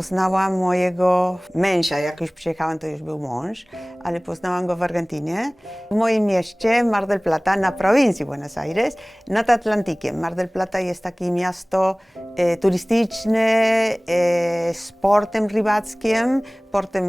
poznałam mojego męża. Jak już przyjechałam, to już był mąż, ale poznałam go w Argentynie. W moim mieście, Mar del Plata, na prowincji Buenos Aires, nad Atlantykiem. Mar del Plata jest takie miasto e, turystyczne, e, z portem rybackim, portem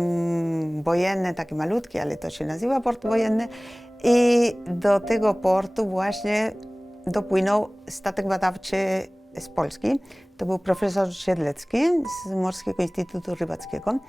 wojennym, takie malutkie, ale to się nazywa port wojenny. I do tego portu właśnie dopłynął statek badawczy z Polski. To był profesor Siedlecki z Morskiego Instytutu Rybackiego.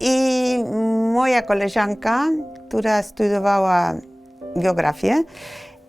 I moja koleżanka, która studiowała geografię,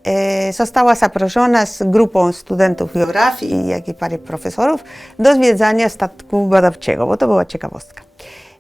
e, została zaproszona z grupą studentów geografii, jak i parę profesorów do zwiedzania statku badawczego, bo to była ciekawostka.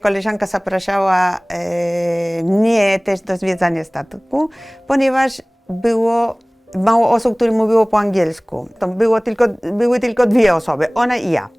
Koleżanka zapraszała e, mnie też do zwiedzania statku, ponieważ było mało osób, które mówiło po angielsku. To było tylko, były tylko dwie osoby, ona i ja.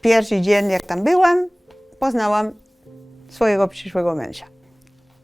Pierwszy dzień, jak tam byłam, poznałam swojego przyszłego męża.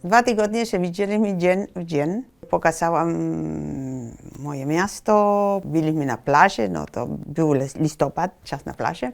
Dwa tygodnie się widzieliśmy dzień w dzień. Pokazałam moje miasto, byliśmy na plaży, no to był lis- listopad, czas na plaży.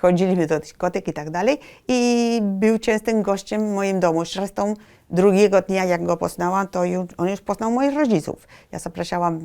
Chodziliśmy do dyskotek i tak dalej. I był częstym gościem w moim domu. Zresztą drugiego dnia, jak go poznałam, to już, on już poznał moich rodziców. Ja zapraszałam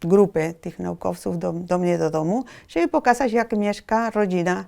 grupę tych naukowców do, do mnie do domu, żeby pokazać, jak mieszka rodzina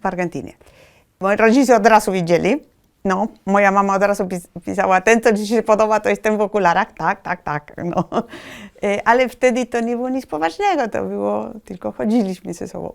w Argentynie. Moi rodzice od razu widzieli. No, moja mama od razu pis- pisała, ten, co ci się podoba, to jest ten w okularach. Tak, tak, tak. No. E, Ale wtedy to nie było nic poważnego, to było, tylko chodziliśmy ze sobą.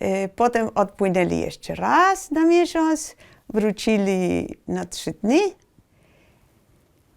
E, Potem odpłynęli jeszcze raz na miesiąc, wrócili na trzy dni.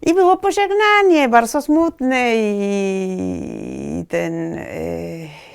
I było pożegnanie, bardzo smutne i ten, e,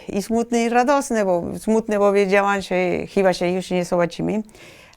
i smutne i radosne, bo smutne, bo wiedziałam, że chyba się już nie zobaczymy,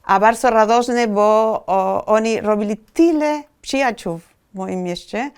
a bardzo radosne, bo o, oni robili tyle przyjaciół w moim mieście,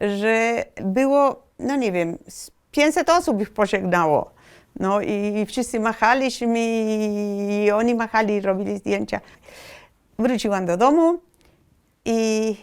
że było, no nie wiem, z 500 osób ich pożegnało. No i wszyscy machaliśmy i oni machali robili zdjęcia. Wróciłam do domu i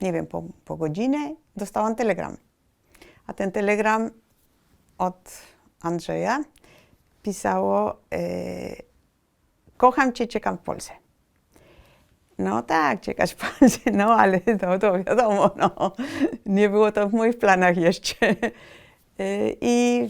nie wiem, po, po godzinie dostałam telegram. A ten telegram od Andrzeja pisało e, kocham cię, czekam w Polsce. No tak, czekać w Polsce, no ale to, to wiadomo, no. nie było to w moich planach jeszcze. E, I,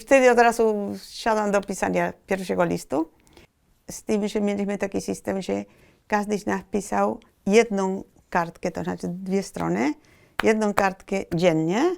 wtedy od razu siadłam do pisania pierwszego listu. Z tym, że mieliśmy taki system, że każdy z nas pisał jedną kartkę, to znaczy dwie strony, jedną kartkę dziennie.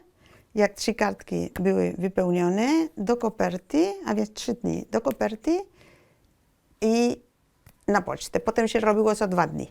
Jak trzy kartki były wypełnione, do koperty, a więc trzy dni, do koperty i na pocztę. Potem się robiło co dwa dni.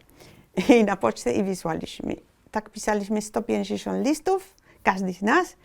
I na pocztę i wysłaliśmy. Tak pisaliśmy 150 listów, każdy z nas,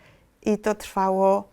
i to trwało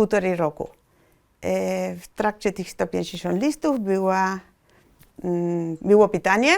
półtorej roku. E, W trakcie tych 150 listów była, mm, było pytanie,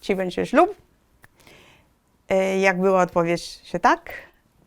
czy będzie ślub. E, Jak była odpowiedź, że tak,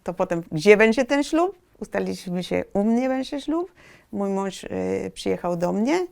to potem gdzie będzie ten ślub? Ustaliliśmy się, u mnie będzie ślub. Mój mąż e, przyjechał do mnie.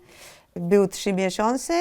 Był trzy miesiące.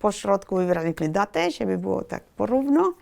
Po środku wybraliśmy datę, żeby było tak porówno.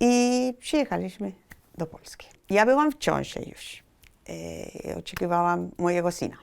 I przyjechaliśmy do Polski. Ja byłam w ciąży już. E, oczekiwałam mojego syna.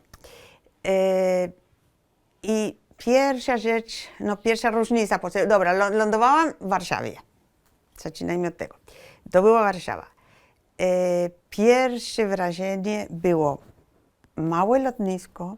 E, I pierwsza rzecz, no pierwsza różnica, dobra, lą- lądowałam w Warszawie. Zaczynajmy od tego. To była Warszawa. E, pierwsze wrażenie było małe lotnisko,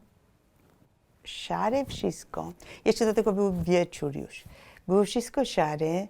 szare wszystko. Jeszcze do tego był wieczór już. Było wszystko szare.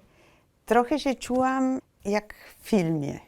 Trochę się czułam jak w filmie.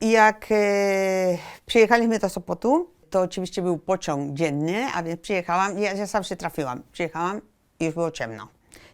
I Jak e, przyjechaliśmy do Sopotu, to oczywiście był pociąg dziennie, a więc przyjechałam, ja, ja zawsze trafiłam. Przyjechałam i już było ciemno.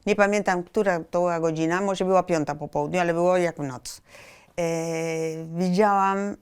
Nie pamiętam, która to była godzina, może była piąta po południu, ale było jak w noc. E, widziałam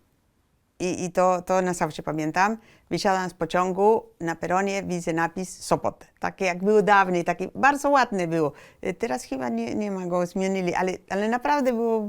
i, i to, to na zawsze pamiętam. Wysiadłam z pociągu, na peronie widzę napis Sopot. Takie jak był dawniej, taki bardzo ładny był. E, Teraz chyba nie, nie ma go, zmienili, ale, ale naprawdę było,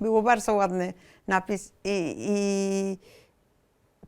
było bardzo ładny napis i, i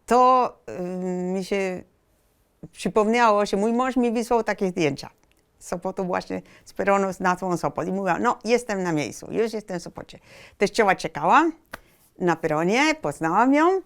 to y, mi się przypomniało, że mój mąż mi wysłał takie zdjęcia. Z Sopotu właśnie z peronu z nazwą Sopot. I mówiła, no jestem na miejscu, już jestem w Sopocie. Teściowa czekała na peronie, poznałam ją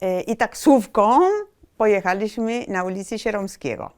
e, i taksówką pojechaliśmy na ulicy Sieromskiego,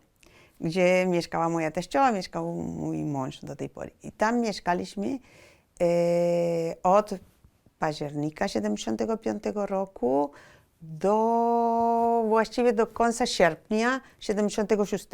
gdzie mieszkała moja teściowa, mieszkał mój mąż do tej pory. I tam mieszkaliśmy e, od października 75 roku do właściwie do końca sierpnia 76.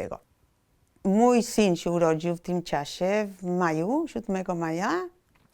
Mój syn się urodził w tym czasie, w maju, 7 maja,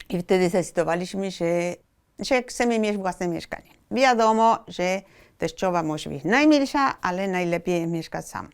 i wtedy zdecydowaliśmy, że, że chcemy mieć własne mieszkanie. Wiadomo, że teściowa może być najmilsza, ale najlepiej mieszkać sam.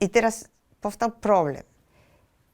I teraz powstał problem.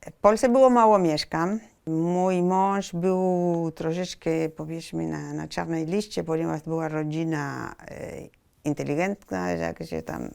W Polsce było mało mieszkań. Mój mąż był troszeczkę, powiedzmy, na, na czarnej liście, ponieważ była rodzina e, inteligentna, jak się tam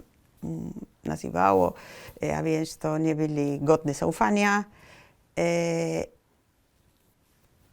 mm, nazywało, e, a więc to nie byli godni zaufania. E,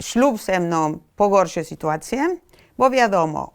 ślub ze mną pogorszył sytuację, bo wiadomo,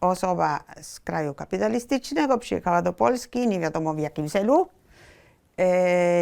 osoba z kraju kapitalistycznego przyjechała do Polski, nie wiadomo w jakim celu,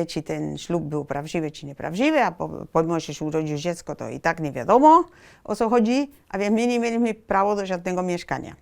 czy ten ślub był prawdziwy, czy nieprawdziwy, a po, pomimo, że się urodził dziecko, to i tak nie wiadomo o co chodzi, a więc my nie mieliśmy prawa do żadnego mieszkania.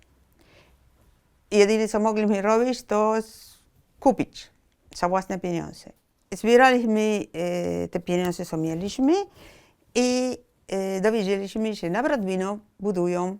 Jedyne co mogliśmy robić, to kupić za własne pieniądze. Zbieraliśmy e, te pieniądze, co mieliśmy i e, dowiedzieliśmy się, na Bradwino budują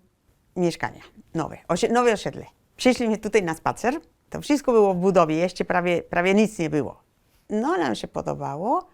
mieszkania nowe, nowe osiedle. Przyszliśmy tutaj na spacer, to wszystko było w budowie, jeszcze prawie, prawie nic nie było. No nam się podobało,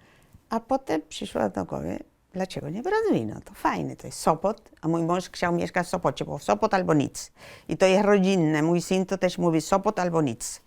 a potem przyszło do głowy, dlaczego nie Bradwino? To fajne, to jest Sopot, a mój mąż chciał mieszkać w Sopocie, bo Sopot albo nic. I to jest rodzinne, mój syn to też mówi Sopot albo nic.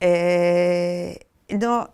Eee, no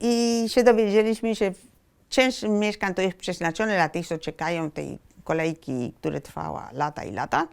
i się dowiedzieliśmy, że część mieszkań to jest przeznaczone dla tych, co czekają tej kolejki, która trwała lata i lata,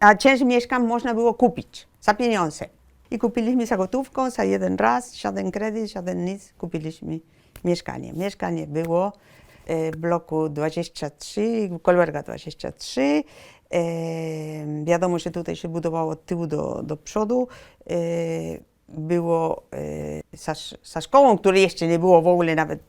a część mieszkań można było kupić za pieniądze. I kupiliśmy za gotówką, za jeden raz, żaden kredyt, żaden nic, kupiliśmy mieszkanie. Mieszkanie było e, w bloku 23, Kolberga 23. E, wiadomo, że tutaj się budowało od tyłu do, do przodu. E, było e, za, szkołą, której jeszcze nie było w ogóle nawet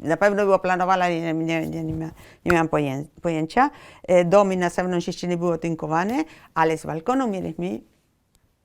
na pewno była planowana, nie, nie, nie, nie, nie miałam poję, pojęcia. E, Domy na zewnątrz jeszcze nie były tynkowane, ale z balkonu mieliśmy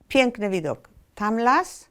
piękny widok. Tam las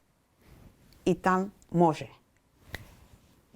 i tam morze.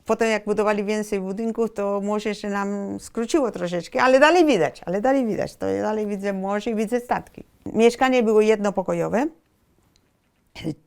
Potem jak budowali więcej budynków, to morze się nam skróciło troszeczkę, ale dalej widać, ale dalej widać. To dalej widzę morze i widzę statki. Mieszkanie było jednopokojowe,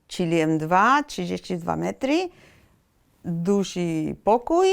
czyli M2, 32 metry, duży pokój,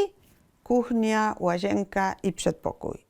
kuchnia, łazienka i przedpokój.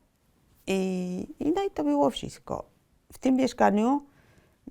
I, i no i to było wszystko. W tym mieszkaniu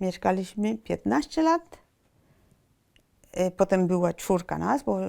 mieszkaliśmy 15 lat. E, Potem była czwórka nas, bo e,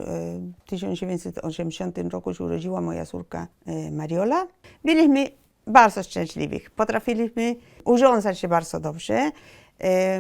w 1980 roku się urodziła moja córka e, Mariola. Byliśmy bardzo szczęśliwi. Potrafiliśmy urządzać się bardzo dobrze.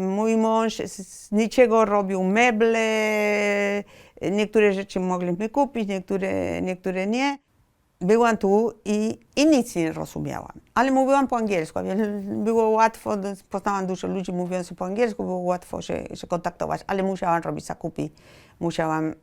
Mój mąż z niczego robił meble, niektóre rzeczy mogliśmy kupić, niektóre, niektóre nie. Byłam tu i, i nic nie rozumiałam, ale mówiłam po angielsku, więc było łatwo, poznałam dużo ludzi mówiących po angielsku, było łatwo się, się kontaktować, ale musiałam robić zakupy, musiałam e,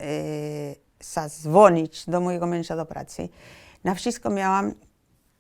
zadzwonić do mojego męża do pracy. Na wszystko miałam,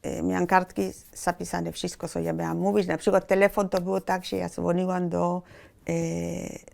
e, miałam kartki zapisane, wszystko co ja miałam mówić, na przykład telefon to było tak, że ja dzwoniłam do, e,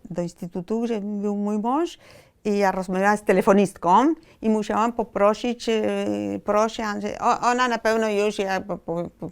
do instytutu, gdzie był mój mąż i ja rozmawiałam z telefonistką i musiałam poprosić, Andrzej, o, ona na pewno już, ja po, po, po,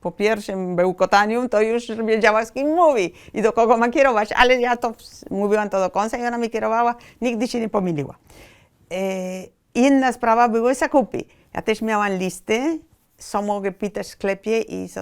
po- pierwszym bełkotaniu to już wiedziała z kim mówi i do kogo ma kierować, ale ja to mówiłam to do końca i ona mi kierowała, nigdy się nie pomyliła. E, inna sprawa były zakupy. Ja też miałam listy, co mogę pytać w sklepie i co,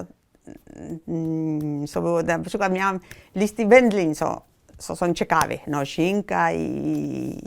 mm, co było, na przykład miałam listy wędlin, co są ciekawe, no szynka i,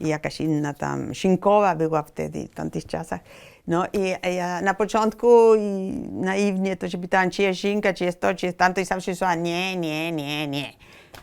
i jakaś inna tam, szynkowa była wtedy, w tamtych czasach. No i ja na początku i naiwnie to się pytałam, czy jest szynka, czy jest to, czy jest tamto i sam się słuchała, nie, nie, nie, nie.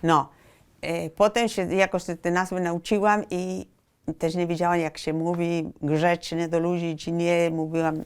No, e, potem się jakoś te nazwy nauczyłam i też nie wiedziałam, jak się mówi grzecznie do ludzi, czy nie. Mówiłam,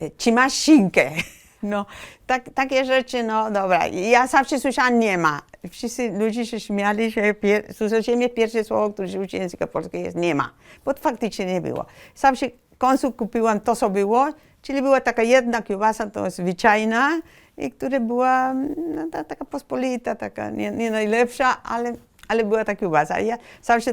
e, czy masz szynkę? No, tak, takie rzeczy, no dobra. Ja zawsze słyszałam nie ma. Wszyscy ludzie się śmiali, że pier- pierwsze słowo, które się uczy języka polskiego jest nie ma. Bo faktycznie nie było. Zawsze w końcu kupiłam to, co było, czyli była taka jedna kiełbasa, to zwyczajna, i która była no, ta, taka pospolita, taka nie, nie najlepsza, ale, ale była ta kiełbasa. Ja zawsze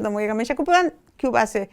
do mojego męża kupiłam kiełbasy.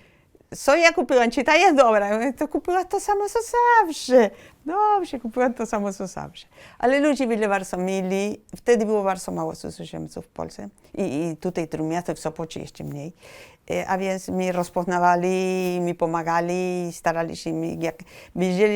Co ja kupiłam? Czy ta jest dobra? Ja mówię, to kupiła to samo, co zawsze. Dobrze, kupiłam to samo, co zawsze. Ale ludzie byli bardzo mili. Wtedy było bardzo mało cudzoziemców w Polsce. I, i tutaj Trójmiasto, w Sopocie jeszcze mniej. E, A więc mi rozpoznawali, mi pomagali, starali się mi, jak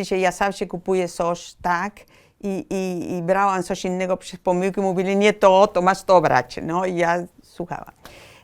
że ja zawsze kupuję coś tak i, i, i brałam coś innego przez pomyłki, mówili nie to, to masz to brać. No i ja słuchałam.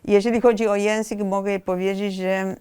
Jeżeli chodzi o język, mogę powiedzieć, że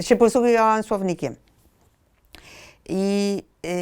się posługiwałam słownikiem. I, e,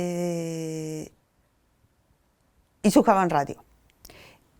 I słuchałam radio.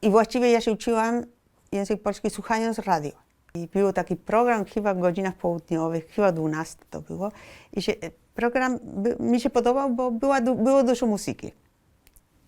I właściwie ja się uczyłam język polski słuchając radio. I był taki program chyba w godzinach południowych, chyba 12 to było. I się, program by, mi się podobał, bo była, było dużo muzyki.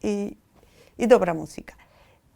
I, i dobra muzyka.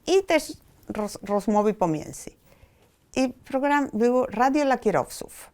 I też roz, rozmowy pomiędzy. I program było Radio dla kierowców.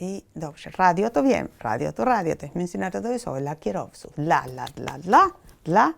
I dobrze, radio to wiem, radio to radio, to jest międzynarodowe słowo dla kierowców. Dla, dla, dla, dla, dla,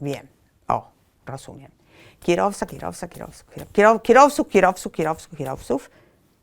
wiem. O, rozumiem. Kierowca, kierowca, kierowca, kierow, kierowców, kierowców, kierowców, kierowców,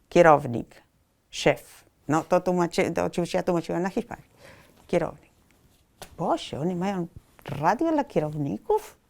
kierownik, szef. No to, tłumaczy, to oczywiście ja tłumaczyłam na hiszpański. Kierownik. Boże, oni mają radio dla kierowników?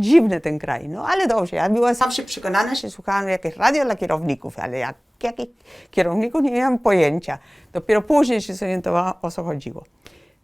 Dziwny ten kraj, no ale dobrze, ja byłam zawsze przekonana, że słuchałam jakieś radio dla kierowników, ale jak, jakich kierowników nie miałam pojęcia. Dopiero później się zorientowałam, o co chodziło.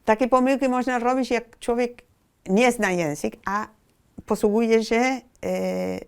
Takie pomyłki można robić, jak człowiek nie zna język, a posługuje się e,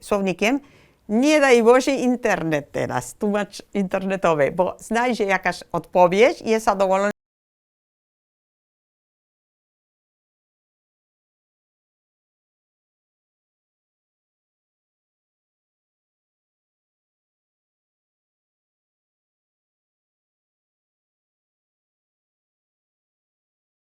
słownikiem. Nie daj Boże internet teraz, tłumacz internetowy, bo znajdzie jakaś odpowiedź i jest zadowolony.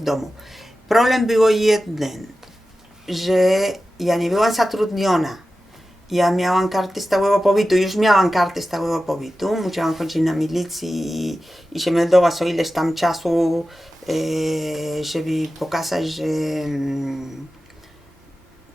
W domu. Problem było jeden, że ja nie byłam zatrudniona. Ja miałam kartę stałego pobytu, już miałam kartę stałego pobytu, musiałam chodzić na milicję i, i się meldować co ileś tam czasu, e, żeby pokazać, że mm,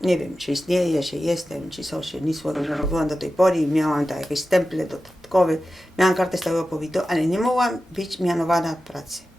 nie wiem, czy istnieje, czy jestem, czy coś, nic złego nie robiłam do tej pory, miałam jakieś stemple dodatkowe, miałam kartę stałego pobytu, ale nie mogłam być mianowana pracy.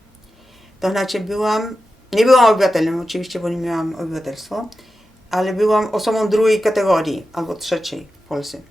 To znaczy byłam, nie byłam obywatelem oczywiście, bo nie miałam obywatelstwa, ale byłam osobą drugiej kategorii albo trzeciej w Polsce.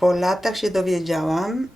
Po latach się dowiedziałam,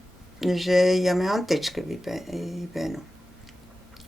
że ja miałam teczkę w IPN-u.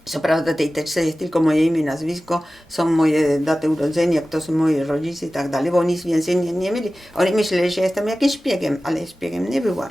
Co prawda tej teczce jest tylko moje imię, nazwisko, są moje daty urodzenia, kto są moi rodzice i tak dalej, bo nic więcej nie, nie mieli. Oni myśleli, że jestem jakimś szpiegiem, ale szpiegiem nie byłam.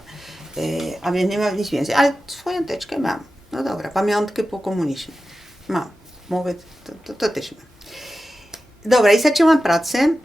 E, a więc nie mam nic więcej, ale swoją teczkę mam. No dobra, pamiątkę po komunizmie. Mam. Mówię, to, to, to też mam. Dobra, i zaczęłam pracę.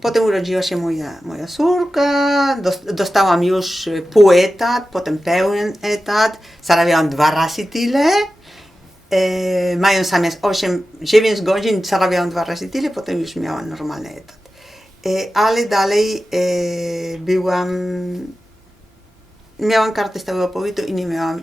Potem urodziła się moja, moja córka, dos- dostałam już pół etat, potem pełen etat, zarabiałam dwa razy tyle. E, mając zamiast 8, 9 godzin, zarabiałam dwa razy tyle, potem już miałam normalny etat. E, ale dalej e, byłam, miałam kartę stałego pobytu i nie miałam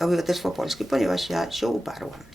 obywatelstwa polskie, ponieważ ja się uparłam.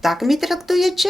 Tak mi traktujecie?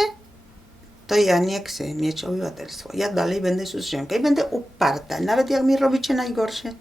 to ja nie chcę mieć obywatelstwa. Ja dalej będę cudzoziemka i będę uparta. Nawet jak mi robicie najgorsze,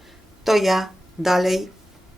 to ja dalej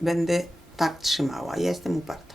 będę tak trzymała. Ja jestem uparta,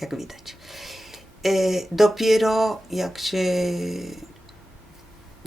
jak widać. E, dopiero jak się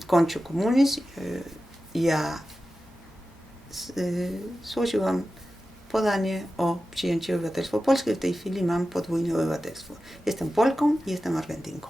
kończył komunizm, e, ja e, złożyłam podanie o przyjęcie obywatelstwa polskie. W tej chwili mam podwójne obywatelstwo. Jestem Polką i jestem Argentynką.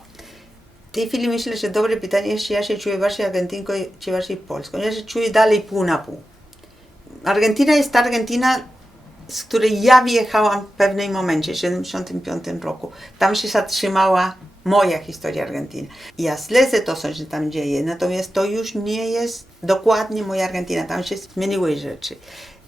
W tej chwili myślę, że dobre pytanie jest, czy ja się czuję bardziej Argentynką, czy bardziej Polską. Ja się czuję dalej pół na pół. Argentyna jest ta Argentyna, z której ja wyjechałam w pewnym momencie, w 75 roku. Tam się zatrzymała moja historia Argentyny. Ja śledzę to, co się tam dzieje, natomiast to już nie jest dokładnie moja Argentyna. Tam się zmieniły rzeczy.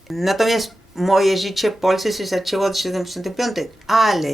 Natomiast moje życie w Polsce się zaczęło od 75, ale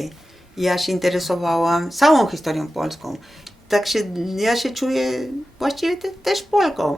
ja się interesowałam całą historią polską. Tak się, ja się czuję właściwie te, też Polką.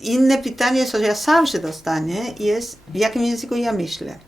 Inne pytanie, co ja zawsze dostanę, jest w jakim języku ja myślę.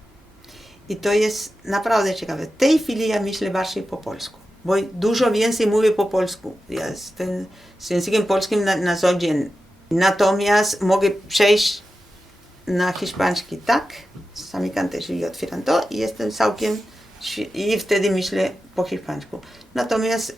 I to jest naprawdę ciekawe. W tej chwili ja myślę bardziej po polsku, bo dużo więcej mówię po polsku. Ja jestem z językiem polskim na, na co dzień. Natomiast mogę przejść na hiszpański tak, zamykam też i otwieram to i jestem całkiem, i wtedy myślę po hiszpańsku. Natomiast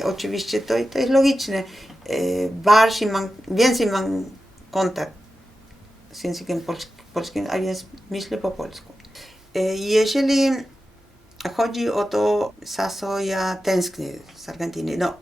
e, oczywiście to, to jest logiczne. E, bardziej mam, więcej mam kontakt z językiem pols- polskim, a więc myślę po polsku. E, Jeżeli chodzi o to, za co ja tęsknię z Argentyny, no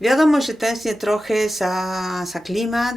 wiadomo, że tęsknię trochę za, za klimat,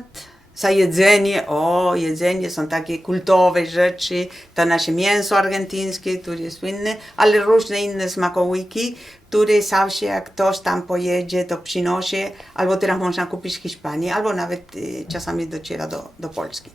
za jedzenie. O, jedzenie są takie kultowe rzeczy, to nasze mięso argentyńskie, które jest słynne, ale różne inne smakołyki, które zawsze jak ktoś tam pojedzie, to przynosi, albo teraz można kupić w Hiszpanii, albo nawet y, czasami dociera do, do Polski.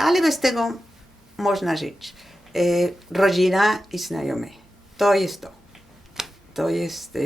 Ale bez tego można żyć. E, rodzina i znajomi. To jest to. To jest e,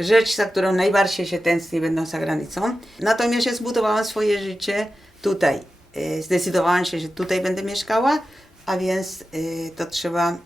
rzecz, za którą najbardziej się tęsknię będąc za granicą. Natomiast ja zbudowałam swoje życie tutaj. E, Zdecydowałam się, że tutaj będę mieszkała, a więc e, to trzeba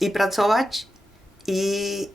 i pracować, i,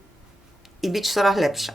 i być coraz lepsza.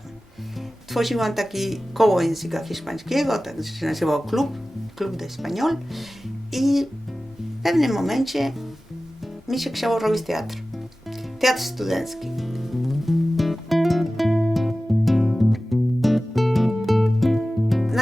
Tworzyłam taki koło języka hiszpańskiego, tak się nazywał klub, klub de español i w pewnym momencie mi się chciało robić teatr. Teatr studencki.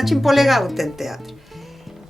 Czym polegał ten teatr?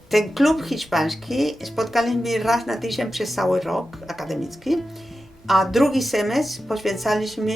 Ten klub hiszpański spotkaliśmy raz na tydzień przez cały rok akademicki, a drugi semestr poświęcaliśmy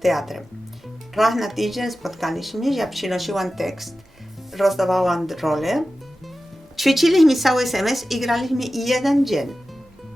teatrem. Raz na tydzień spotkaliśmy, ja przynosiłam tekst, rozdawałam rolę, ćwiczyliśmy cały semestr i graliśmy jeden dzień.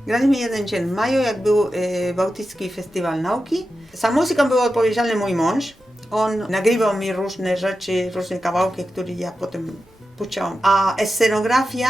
Graliśmy jeden dzień w maju, jak był e, Bałtycki Festiwal Nauki. Za muzykę był odpowiedzialny mój mąż. On nagrywał mi różne rzeczy, różne kawałki, które ja potem puszczałam. A scenografia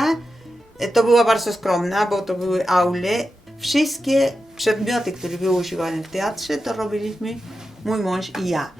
e, to była bardzo skromna, bo to były aule. Wszystkie przedmioty, które były używane w teatrze, to robiliśmy mój mąż i ja.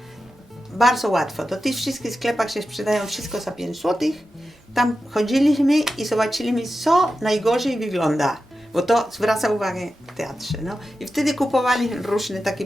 Bardzo łatwo. Do tych wszystkich sklepach się sprzedają wszystko za 5 zł. Tam chodziliśmy i zobaczyliśmy, co najgorzej wygląda, bo to zwraca uwagę w teatrze. No. I wtedy kupowali różne takie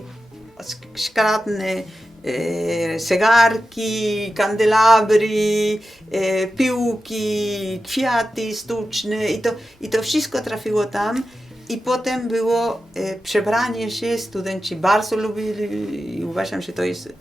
szkaradne e, zegarki, kandelabry, e, piłki, kwiaty sztuczne i to, i to wszystko trafiło tam. I potem było e, przebranie się, studenci bardzo lubili i uważam, że to jest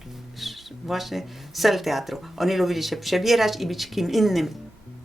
właśnie cel teatru. Oni lubili się przebierać i być kim innym.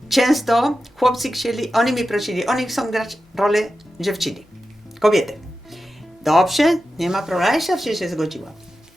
Często chłopcy chcieli, oni mi prosili, oni chcą grać rolę dziewczyny, kobiety. Dobrze, nie ma problemu, ja się zgodziłam.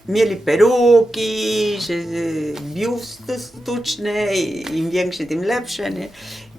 Mieli peruki, że, e, biust sztuczny, i im większe, tym lepsze. Nie?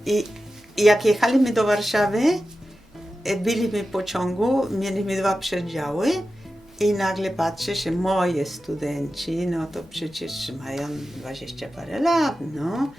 I, jak jechaliśmy do Warszawy, e, byliśmy w pociągu, mieliśmy dwa przedziały i nagle patrzę, że moje studenci, no to przecież mają 20 parę lat, no.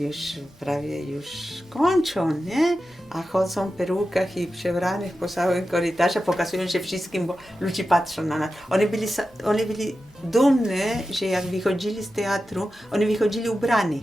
Już prawie już kończą, nie? A chodzą w perukach i przebranych po całym korytarzu, pokazują się wszystkim, bo ludzie patrzą na nas. Oni byli, oni byli dumni, że jak wychodzili z teatru, oni wychodzili ubrani.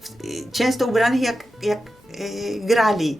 W- Często ubrani jak, jak e, grali.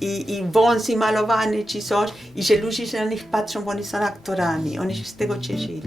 I, I wąsy malowane czy coś. I że ludzie na nich patrzą, bo oni są aktorami. Oni się z tego cieszyli.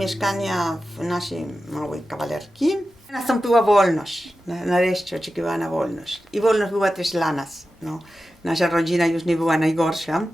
Mieszkania w naszej małej kawalerki. Nastąpiła wolność, Na- nareszcie oczekiwana wolność. I wolność była też dla nas. No, nasza rodzina już nie była najgorsza.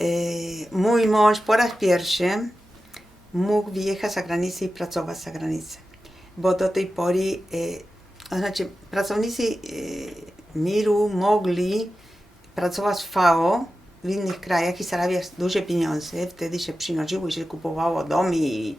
E, mój mąż po raz pierwszy mógł wyjechać za granicę i pracować za granicę. Bo do tej pory, e, znaczy pracownicy e, miru mogli pracować w FAO w innych krajach i zarabiać duże pieniądze. Wtedy się przynosiło się kupowało domy i,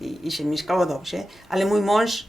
i, i się mieszkało dobrze. Ale mój mąż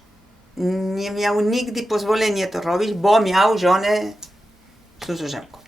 nie miał nigdy pozwolenia to robić, bo miał żonę cudzoziemką.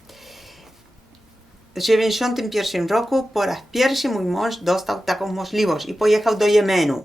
W 1991 roku po raz pierwszy mój mąż dostał taką możliwość i pojechał do Jemenu.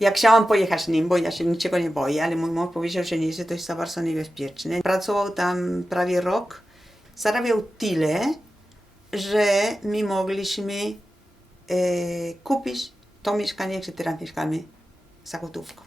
Ja chciałam pojechać z nim, bo ja się niczego nie boję, ale mój mąż powiedział, że nie, że to jest za bardzo niebezpieczne. Pracował tam prawie rok, zarabiał tyle, że my mogliśmy e, kupić to mieszkanie, gdzie teraz mieszkamy, za gotówką.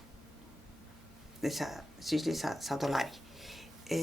Za, czyli za, za dolary. E,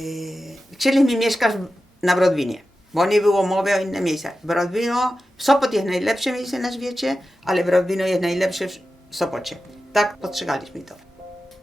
chcieliśmy mieszkać na Brodwinie, bo nie było mowy o inne miejsca. Brodwino, Sopot jest najlepsze miejsce na świecie, ale Brodwino jest najlepsze w Sopocie. Tak postrzegaliśmy to.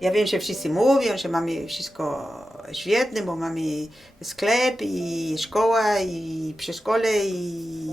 Ja wiem, że wszyscy mówią, że mamy wszystko świetne, bo mamy sklep i szkoła i przedszkole i,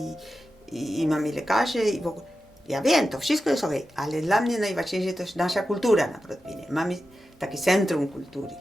i, i mamy lekarzy i w ogóle. Ja wiem, to wszystko jest ok, ale dla mnie najważniejsze to jest nasza kultura na Brodwinie. Mamy takie centrum kultury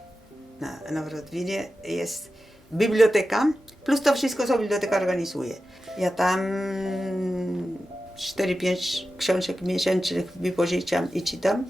na, na Brodwinie. Jest biblioteka, plus to wszystko, co biblioteka organizuje. Ja tam 4-5 książek miesięcznych wypożyczam i czytam.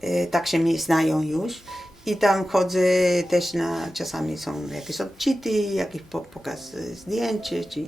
E, Tak się mnie znają już. I tam chodzę też na, czasami są jakieś odczyty, jakiś po, pokaz e, zdjęć, czy, czy,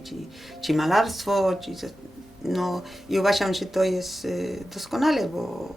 czy malarstwo, czy, no i uważam, że to jest e, doskonale, bo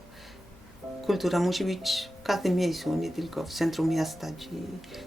kultura musi być w każdym miejscu, nie tylko w centrum miasta czy,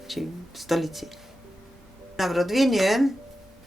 czy w stolicy. Na Brodwinie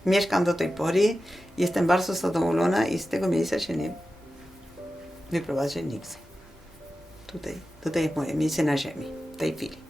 mieszkam do tej pory, jestem bardzo zadowolona i z tego miejsca się nie wyprowadzę nigdy. Tutaj, tutaj moje miejsce na ziemi w tej chwili.